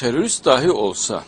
terörist dahi olsa,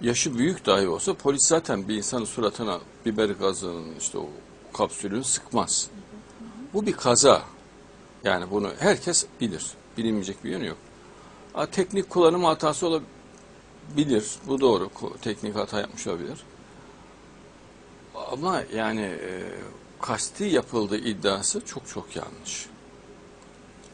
yaşı büyük dahi olsa polis zaten bir insanın suratına biber gazının işte o kapsülünü sıkmaz. Bu bir kaza. Yani bunu herkes bilir. Bilinmeyecek bir yönü yok. Ha, teknik kullanım hatası olabilir. Bu doğru. Teknik hata yapmış olabilir. Ama yani e, kasti yapıldığı iddiası çok çok yanlış.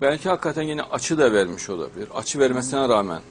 Belki hakikaten yine açı da vermiş olabilir. Açı vermesine rağmen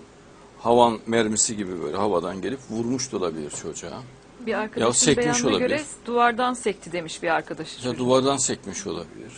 havan mermisi gibi böyle havadan gelip vurmuş da olabilir çocuğa. Bir arkadaşın sekmiş beyanına olabilir. göre duvardan sekti demiş bir arkadaşı. Ya duvardan sekmiş olabilir.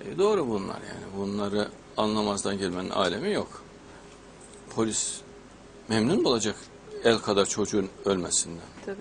E, doğru bunlar yani. Bunları anlamazdan gelmenin alemi yok. Polis memnun mu olacak el kadar çocuğun ölmesinden? Tabii.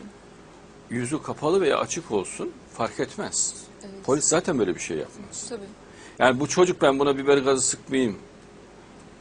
Yüzü kapalı veya açık olsun fark etmez. Polis zaten böyle bir şey yapmaz. Tabii. Yani bu çocuk ben buna biber gazı sıkmayayım.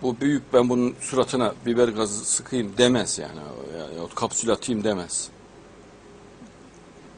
Bu büyük ben bunun suratına biber gazı sıkayım demez yani. yani kapsül atayım demez.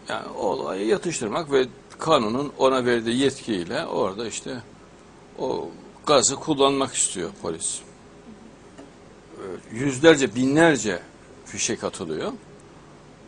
Yani olayı yatıştırmak ve kanunun ona verdiği yetkiyle orada işte o gazı kullanmak istiyor polis. Ee, Yüzlerce, binlerce fişek atılıyor.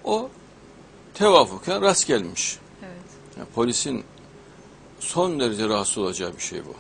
O tevafuken rast gelmiş. Evet. Yani polisin son derece rahatsız olacağı bir şey bu.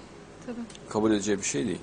Tabii. Kabul edeceği bir şey değil.